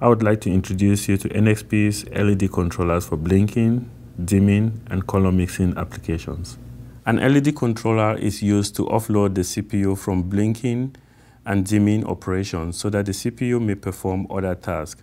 I would like to introduce you to NXP's LED controllers for blinking, dimming, and color mixing applications. An LED controller is used to offload the CPU from blinking and dimming operations so that the CPU may perform other tasks.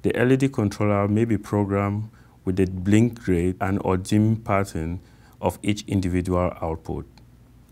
The LED controller may be programmed with the blink rate and or dim pattern of each individual output.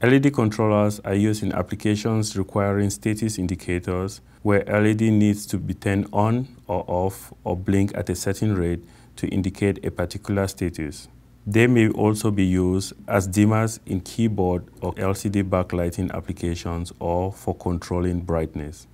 LED controllers are used in applications requiring status indicators where LED needs to be turned on or off or blink at a certain rate to indicate a particular status. They may also be used as dimmers in keyboard or LCD backlighting applications or for controlling brightness.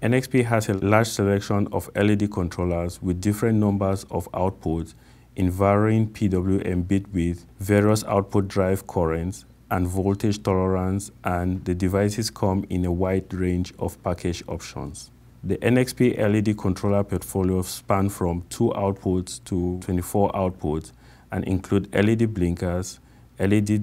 NXP has a large selection of LED controllers with different numbers of outputs in varying PWM bit width, various output drive currents, and voltage tolerance, and the devices come in a wide range of package options. The NXP LED controller portfolio span from 2 outputs to 24 outputs and include LED blinkers, LED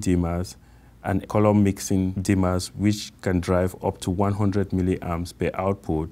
dimmers, and color mixing dimmers which can drive up to 100 milliamps per output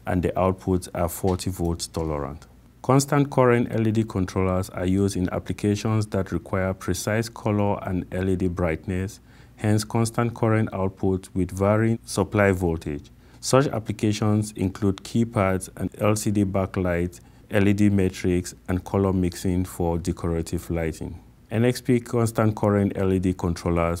and the outputs are 40 volts tolerant. Constant current LED controllers are used in applications that require precise color and LED brightness, hence constant current output with varying supply voltage. Such applications include keypads and LCD backlights, LED matrix, and color mixing for decorative lighting. NXP constant current LED controllers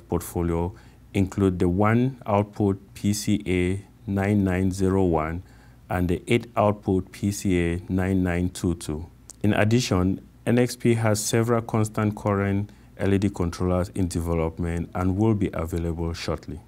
portfolio include the 1 output PCA 9901 and the 8 output PCA 9922. In addition, NXP has several constant current LED controllers in development and will be available shortly.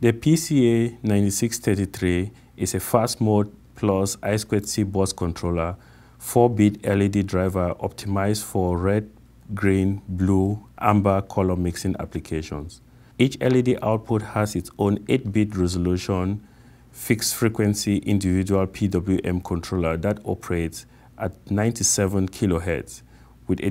The PCA 9633 is a fast mode plus I2C bus controller, 4-bit LED driver optimized for red, green, blue, amber color mixing applications. Each LED output has its own 8-bit resolution, fixed frequency individual PWM controller that operates at 97 kHz with a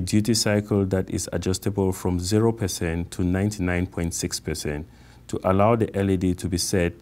duty cycle that is adjustable from 0% to 99.6% to allow the LED to be set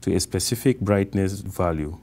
to a specific brightness value.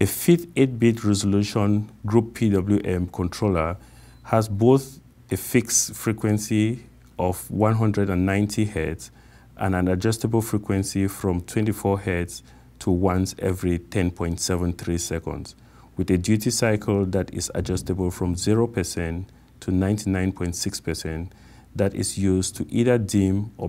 A fifth 8-bit resolution group PWM controller has both a fixed frequency of 190 Hz and an adjustable frequency from 24 Hz to once every 10.73 seconds, with a duty cycle that is adjustable from 0% to 99.6% that is used to either dim or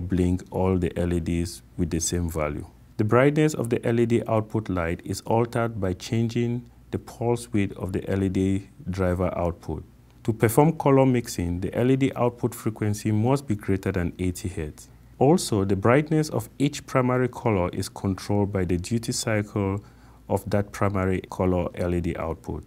blink all the LEDs with the same value. The brightness of the LED output light is altered by changing the pulse width of the LED driver output. To perform color mixing, the LED output frequency must be greater than 80 Hz. Also, the brightness of each primary color is controlled by the duty cycle of that primary color LED output.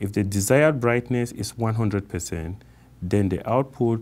If the desired brightness is 100%, then the output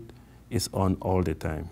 is on all the time.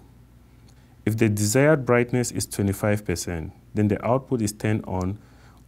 If the desired brightness is 25%, then the output is turned on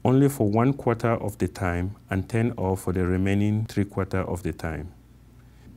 only for one quarter of the time and turned off for the remaining three quarter of the time.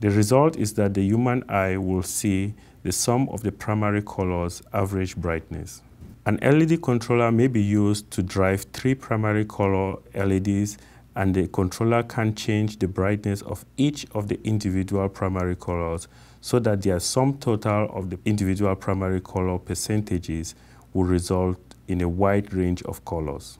The result is that the human eye will see the sum of the primary color's average brightness. An LED controller may be used to drive three primary color LEDs and the controller can change the brightness of each of the individual primary colors so that their sum total of the individual primary color percentages will result in a wide range of colors.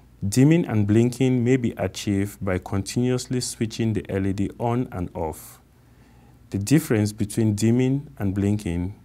Dimming and blinking may be achieved by continuously switching the LED on and off. The difference between dimming and blinking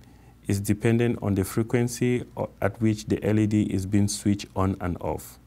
is dependent on the frequency at which the LED is being switched on and off.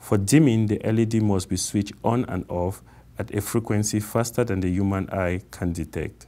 For dimming, the LED must be switched on and off at a frequency faster than the human eye can detect.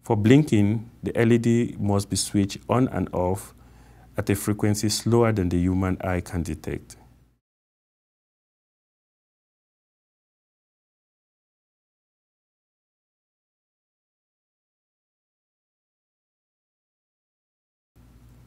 For blinking, the LED must be switched on and off at a frequency slower than the human eye can detect.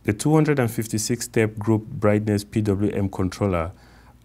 The 256-step group brightness PWM controller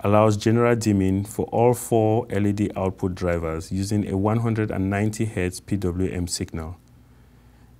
allows general dimming for all four LED output drivers using a 190 Hz PWM signal.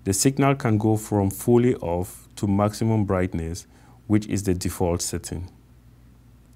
The signal can go from fully off to maximum brightness, which is the default setting.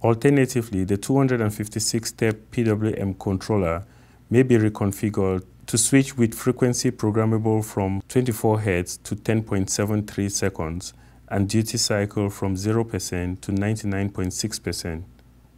Alternatively, the 256-step PWM controller may be reconfigured to switch with frequency programmable from 24 Hz to 10.73 seconds and duty cycle from 0% to 99.6%.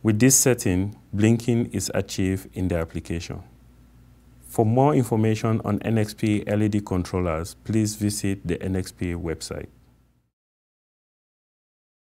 With this setting, blinking is achieved in the application. For more information on NXP LED controllers, please visit the NXP website.